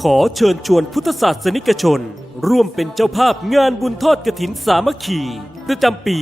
ขอเชิญชวนพุทธศาสนิกชน ร่วมเป็นเจ้าภาพงานบุญทอดกระถินสามัคคี ประจำปี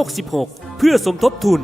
2566 เพื่อสมทบทุน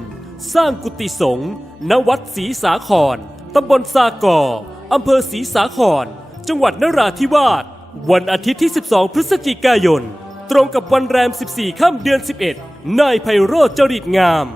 สร้างกุฏิสงฆ์ณวัดศรีสาครตำบลสากออำเภอศรีสาคร จังหวัดนราธิวาส วันอาทิตย์ที่ 12 พฤศจิกายน ตรงกับวันแรม 14ค่ำเดือน 11 นายไพโรธจริตงาม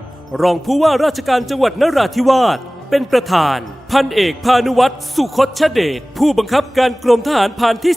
รองผู้ว่าราชการจังหวัดนราธิวาส เป็นประธาน พันเอกพานุวัตรสุคตชเดชผู้บังคับการกรมทหารพานที่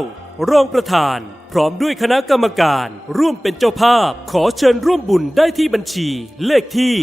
49 รองประธาน พร้อมด้วยคณะกรรมการ ร่วมเป็นเจ้าภาพ ขอเชิญร่วมบุญได้ที่บัญชี เลขที่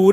013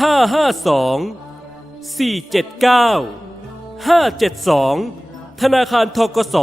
552 479 572 ธนาคารทกส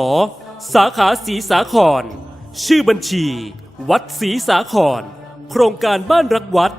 สาขาสีสาคร ชื่อบัญชี วัดศรีสาคร โครงการบ้านรักวัด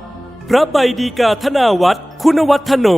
พระใบดีกาธนาวัดคุณวัฒโน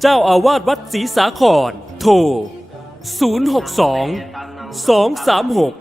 เจ้าอาวาสวัดศรีสาคร โทร 062 236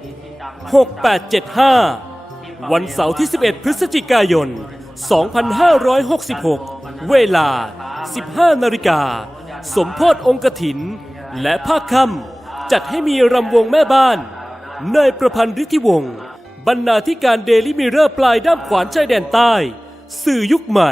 6875 วันเสาร์ที่ 11 พฤศจิกายน 2566 เวลา 15นาฬิกา สมโพธองค์กถิน และภาคค่ำจัดให้มีรำวงแม่บ้านนายประพันธ์ฤทธิวงศ์บรรณาธิการเดลิมิเรอร์ปลายด้ามขวานชายแดนใต้ สื่อยุคใหม่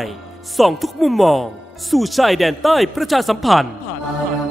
ส่องทุกมุมมอง สู่ชายแดนใต้ประชาสัมพันธ์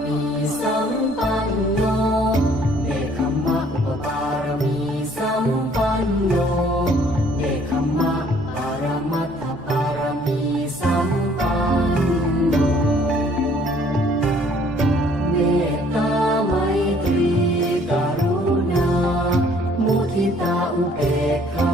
เอกรุณามุทิตาอุเบกขา